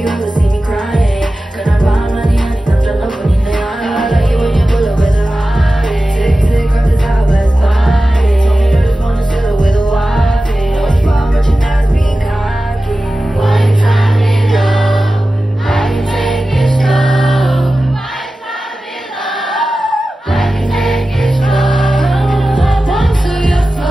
You.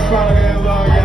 electronic analog.